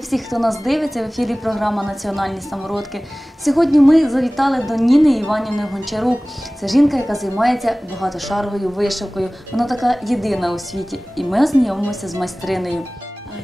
Вітаю всіх, хто нас дивиться в ефірі програма Національні самородки. Сьогодні ми завітали до Ніни Іванівни Гончарук. Це жінка, яка займається багатошаровою вишивкою. Вона така єдина у світі. І ми ознайомимося з майстринею.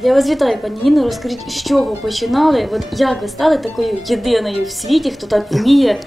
Я вас вітаю, пані Ніно. Розкажіть, з чого починали? От як ви стали такою єдиною в світі, хто так вміє,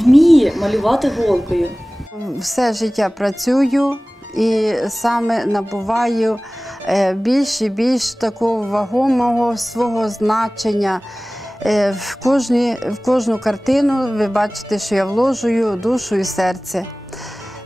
вміє малювати голкою? Все життя працюю і саме набуваю більш і більш такого вагомого свого значення. Е, В, кожні, в кожну картину ви бачите, що я вложую душу і серце.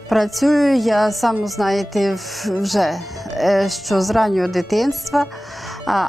Працюю я саме знаєте вже е, що з раннього дитинства,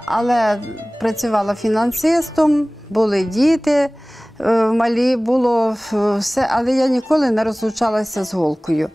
але працювала фінансистом, були діти е, малі, було е, все, але я ніколи не розлучалася з голкою.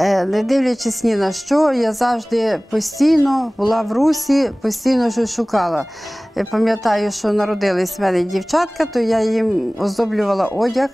Е, Не дивлячись ні на що, я завжди постійно була в русі, постійно щось шукала. Я пам'ятаю, що народились в мене дівчатка, то я їм оздоблювала одяг.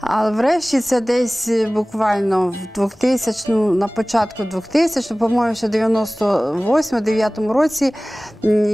А врешті це десь е, буквально в 2000, на початку 2000, по-моєму, ще в 98-9 році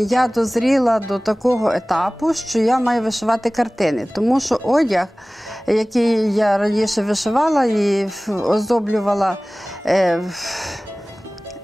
я дозріла до такого етапу, що я маю вишивати картини, тому що одяг, який я раніше вишивала і оздоблювала е,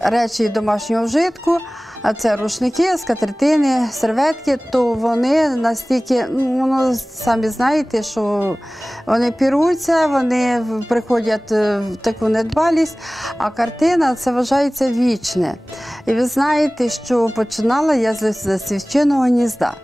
речі домашнього вжитку, а це рушники, скатертини, серветки, то вони настільки, ну самі знаєте, що вони піруться, вони приходять е, в таку недбалість, а картина це вважається вічне. І ви знаєте, що починала я з засвідченого гнізда.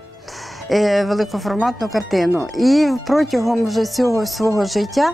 Е, Великоформатну картину. І протягом вже цього свого життя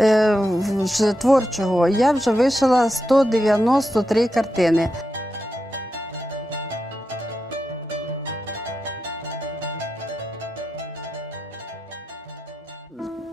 е, вже творчого я вже вишила 193 картини.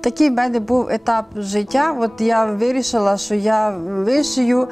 Такий в мене був етап життя. От я вирішила, що я вишию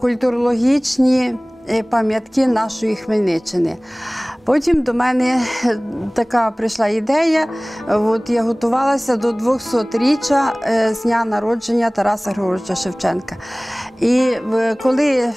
культурологічні пам'ятки нашої Хмельниччини. Потім до мене е, така прийшла ідея. От я готувалася до 200-річчя е, з дня народження Тараса Григоровича Шевченка. І е, коли е,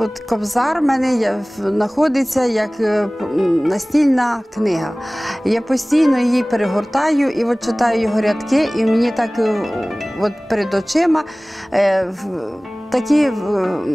от Кобзар в мене знаходиться як е, настільна книга, я постійно її перегортаю і от читаю його рядки, і мені так е, от перед очима. Е, Такі,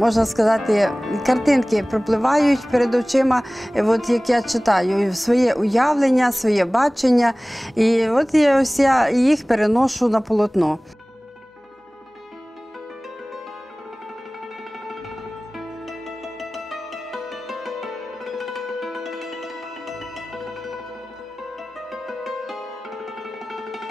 можна сказати, картинки пропливають перед очима, е, от як я читаю, своє уявлення, своє бачення. І от я, ось я їх переношу на полотно.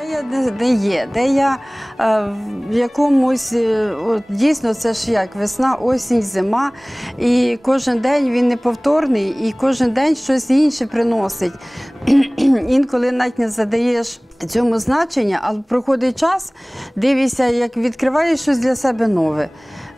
Де я де, де є, де я е, в якомусь е, от, дійсно це ж як весна, осінь, зима. І кожен день він неповторний, і кожен день щось інше приносить. Інколи навіть не задаєш цьому значення, але проходить час, дивишся, як відкриваєш щось для себе нове.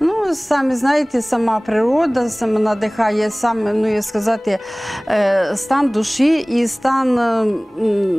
Ну, самі знаєте, сама природа саме надихає саме, ну як сказати, е, стан душі і стан е,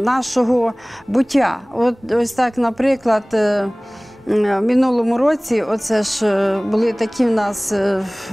нашого буття. От ось так, наприклад. е, В минулому році оце ж були такі в нас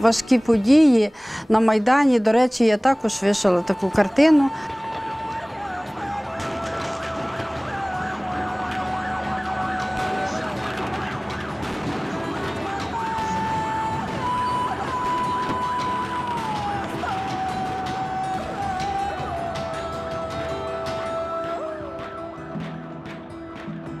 важкі події на Майдані. До речі, я також вишила таку картину.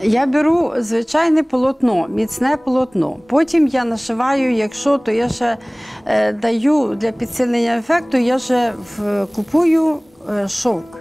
Я беру звичайне полотно, міцне полотно. Потім я нашиваю, якщо то я ще е, даю для підсилення ефекту, я ще в, купую е, шовк.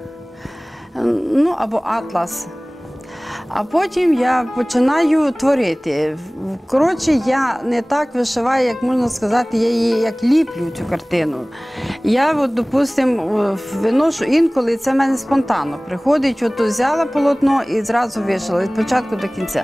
Ну або атлас. А потім я починаю творити. Коротше, я не так вишиваю, як можна сказати, я її як ліплю цю картину. Я, от, допустимо, виношу інколи це в мене спонтанно. Приходить, от взяла полотно і зразу вишила від початку до кінця.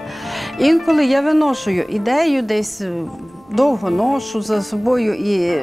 Інколи я виношую ідею, десь довго ношу за собою і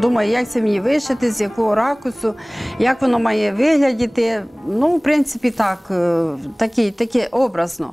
думаю, як це мені вишити, з якого ракурсу, як воно має виглядіти. Ну, в принципі, так, е, такі, таке образно.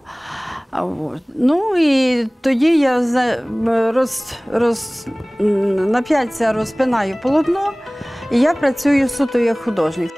Ну і тоді я роз, роз, на п'ятця розпинаю полотно, і я працюю суто як художник.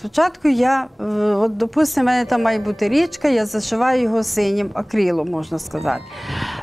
Спочатку я, е, от, допустимо, мене там має бути річка, я зашиваю його синім акрилом, можна сказати.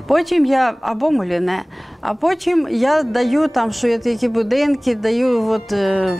Потім я або муліне, а потім я даю там, що є такі будинки, даю от, е,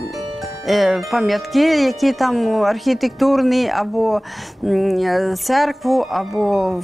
е, пам'ятки, які там архітектурні, або е, церкву, або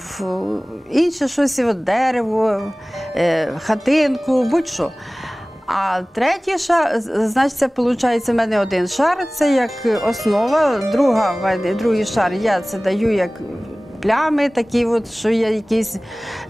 інше щось, от, дерево, е, хатинку, будь-що. А третій шар, значить, це виходить в мене один шар, це як основа, друга, другий шар я це даю як плями, такі, от, що є якісь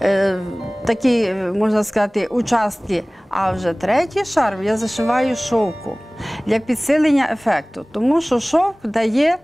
е, такі, можна сказати, участки. А вже третій шар я зашиваю шовку для підсилення ефекту, тому що шовк дає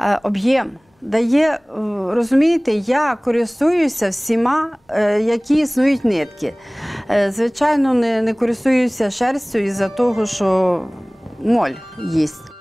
е, об'єм. Дає, е, розумієте, я користуюся всіма, е, які існують нитки. Е, Звичайно, не, користуюся шерстю із-за того, що моль їсть.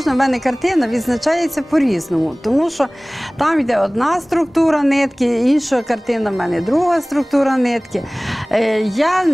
Кожна в мене картина відзначається по-різному, тому що там йде одна структура нитки, інша картина в мене друга структура нитки. Е, Я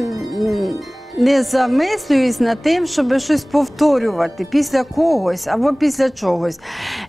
не замислююсь над тим, щоб щось повторювати після когось або після чогось.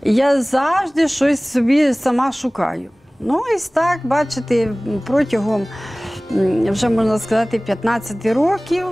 Я завжди щось собі сама шукаю. Ну і так, бачите, протягом вже можна сказати 15 років.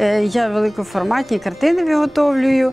Е, Я великоформатні картини виготовлюю,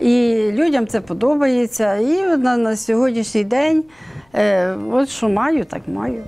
і людям це подобається. І на, на сьогоднішній день, е, от що маю, так маю.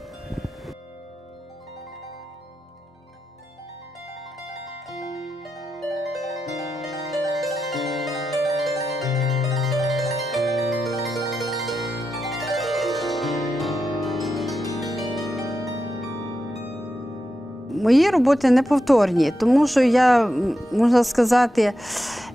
Мої роботи неповторні, тому що я можна сказати,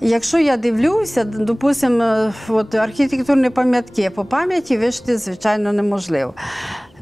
якщо я дивлюся, допустимо, е, от архітектурні пам'ятки по пам'яті вишити, звичайно, неможливо.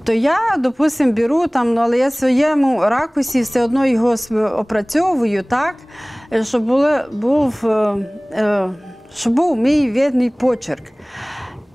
То я, допустимо, беру там, ну, але я в своєму ракурсі все одно його опрацьовую так, е, щоб, було, був, е, щоб був мій видний почерк.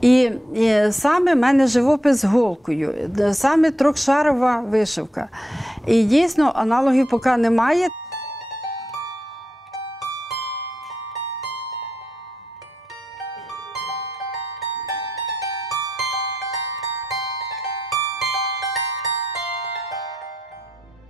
І, і саме в мене живопис з голкою, саме трьохшарова вишивка. І дійсно аналогів поки немає.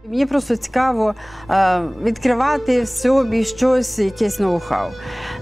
Мені просто цікаво е, відкривати в собі щось, якесь ноу-хау.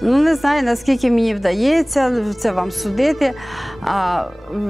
Ну, не знаю, наскільки мені вдається це вам судити. А,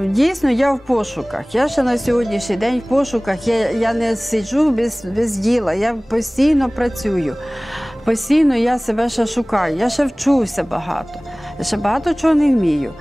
дійсно, я в пошуках. Я ще на сьогоднішній день в пошуках. Я, я не сиджу без, без діла, я постійно працюю. Постійно я себе ще шукаю, я ще вчуся багато, я ще багато чого не вмію.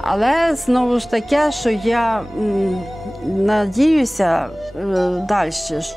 Але знову ж таке, що я м, надіюся е, далі,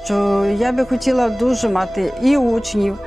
що я би хотіла дуже мати і учнів,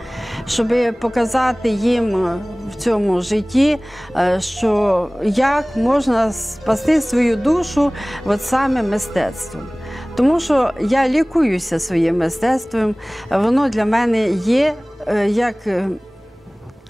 щоб показати їм в цьому житті, е, що як можна спасти свою душу от саме мистецтвом. Тому що я лікуюся своїм мистецтвом, воно для мене є е, як е,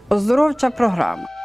оздоровча програма.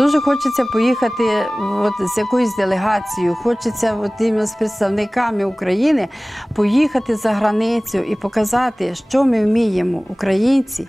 Дуже хочеться поїхати от, з якоюсь делегацією, хочеться от, з представниками України поїхати за границю і показати, що ми вміємо, українці,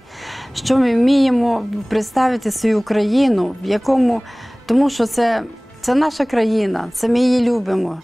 що ми вміємо представити свою Україну, в якому, тому що це, це наша країна, це ми її любимо.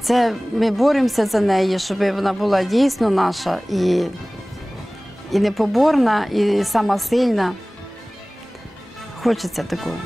Це ми боремося за неї, щоб вона була дійсно наша і, і непоборна, і сама сильна. Хочеться такого.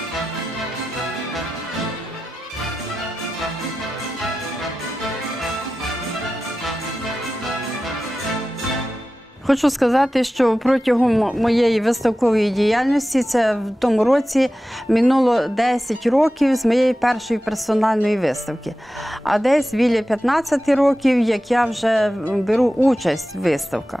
Хочу сказати, що протягом моєї виставкової діяльності, це в тому році минуло 10 років з моєї першої персональної виставки. А десь біля 15 років, як я вже беру участь в виставках.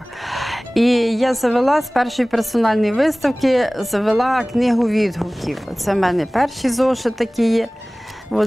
І я завела з першої персональної виставки, завела книгу відгуків. Це в мене перші зошит такі є.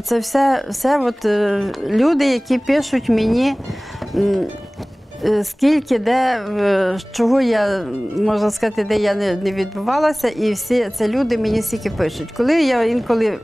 Це все, все от, е, люди, які пишуть мені. Е, Скільки, де, е, чого я можна сказати, де я не, відбувалася, і всі це люди мені стільки пишуть. Коли я інколи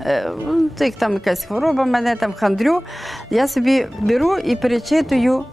е, ну, як там якась хвороба, мене там хандрю, я собі беру і перечитую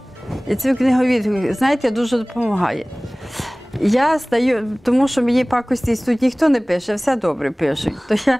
і цю книгу відгуків. Знаєте, дуже допомагає. Я стаю, тому що мені пакості тут ніхто не пише, все добре пишуть. То я,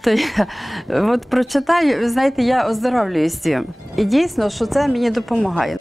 то я от прочитаю, знаєте, я оздоровлююсь цим. І дійсно, що це мені допомагає.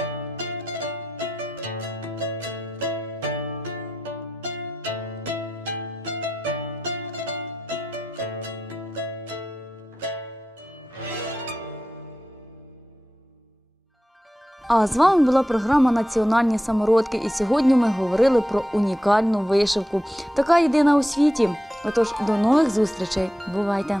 А з вами була програма Національні самородки. І сьогодні ми говорили про унікальну вишивку. Така єдина у світі. Отож, до нових зустрічей. Бувайте!